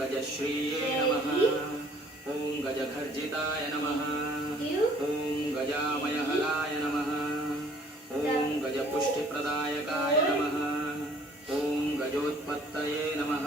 गजश्रीये नमः। ॐ गजघर्जिताय नमः। ॐ गजामयहराय नमः। ॐ गजपुष्टिप्रदायकाय नमः। ॐ गजोत्पत्तये नमः।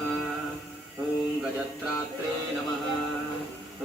ॐ गजत्रात्रे नमः।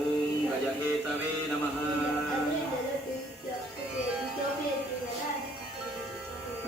ॐ गजहेतवे नमः।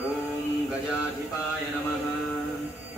ॐ गजाधिपाय नमः।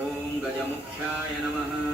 ॐ गजमुख्याय नमः।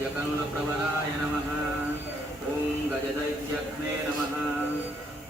गजकरुणप्रवराय नमः। ॐ गजदैत्यग्ने नमः।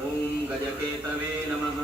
ॐ गजकेतवे नमः।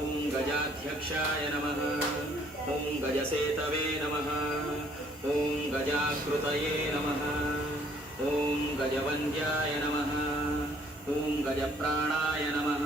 ॐ गजाध्यक्षाय नमः। ॐ गजसेतवे नमः। ॐ गजाकृतये नमः। ॐ गजवन्द्याय नमः। ॐ गजप्राणाय नमः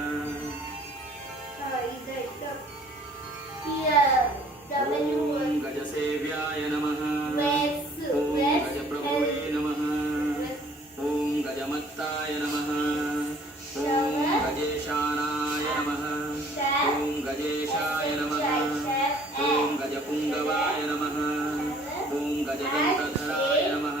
गजदन्तधराय नमः।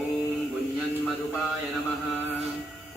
ॐ गुञ्जन्मधुपाय नमः।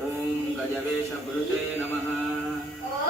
ॐ गजवेशभृते नमः।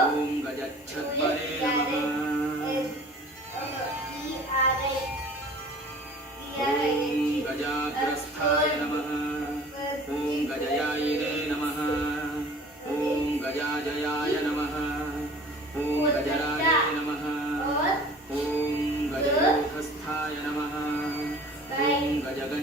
ॐ गजच्छद्वरे नमः। ॐ गजाग्रस्थाय नमः। ॐ गजयायिने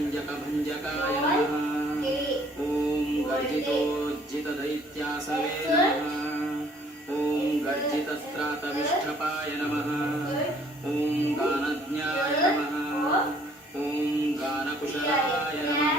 गजगञ्जकभञ्जकाय नमः। ॐ गर्जितोज्जितदैत्यासवे नमः। ॐ गर्जितस्त्रातविष्ठपाय नमः। ॐ गानज्ञाय नमः। ॐ गानकुशलाय नमः।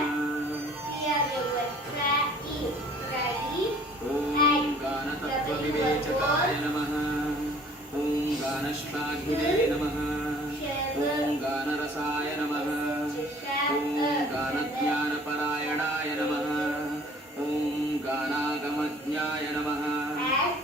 ॐ गानतत्त्वविवेचकाय नमः। ॐ गानश्लाघिने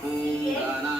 嘟啦